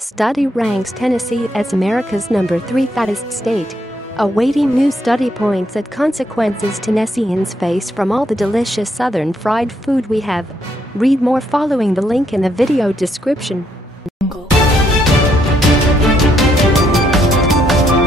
Study ranks Tennessee as America's number three fattest state. Awaiting new study points at consequences Tennesseans face from all the delicious southern fried food we have. Read more following the link in the video description.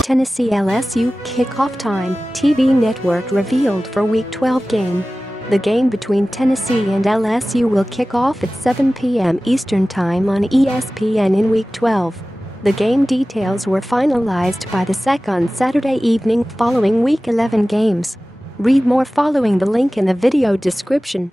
Tennessee LSU kickoff time, TV network revealed for Week 12 game. The game between Tennessee and LSU will kick off at 7 p.m. Eastern Time on ESPN in Week 12. The game details were finalized by the SEC on Saturday evening following Week 11 games. Read more following the link in the video description.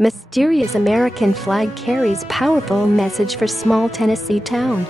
Mysterious American flag carries powerful message for small Tennessee town.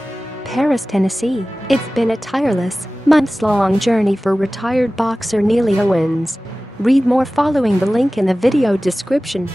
Paris, Tennessee. It's been a tireless, months-long journey for retired boxer Neely Owens. Read more following the link in the video description.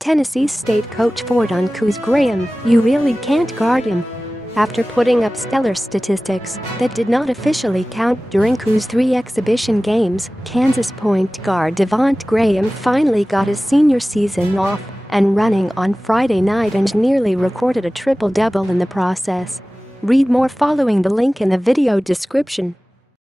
Tennessee State coach Ford on Coos Graham, you really can't guard him. After putting up stellar statistics that did not officially count during Coos' three exhibition games, Kansas point guard Devonte Graham finally got his senior season off and running on Friday night and nearly recorded a triple-double in the process. Read more following the link in the video description.